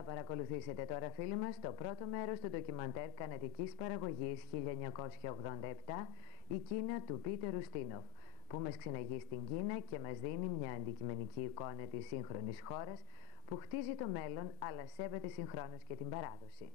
Θα παρακολουθήσετε τώρα φίλοι μας το πρώτο μέρος του ντοκιμαντέρ καναδικής παραγωγής 1987 «Η Κίνα του Πίτερ Ουστίνοφ» που μας ξεναγεί στην Κίνα και μας δίνει μια αντικειμενική εικόνα της σύγχρονης χώρας που χτίζει το μέλλον αλλά σέβεται συγχρόνως και την παράδοση.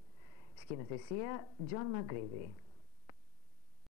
Σκηνοθεσία John McGreevy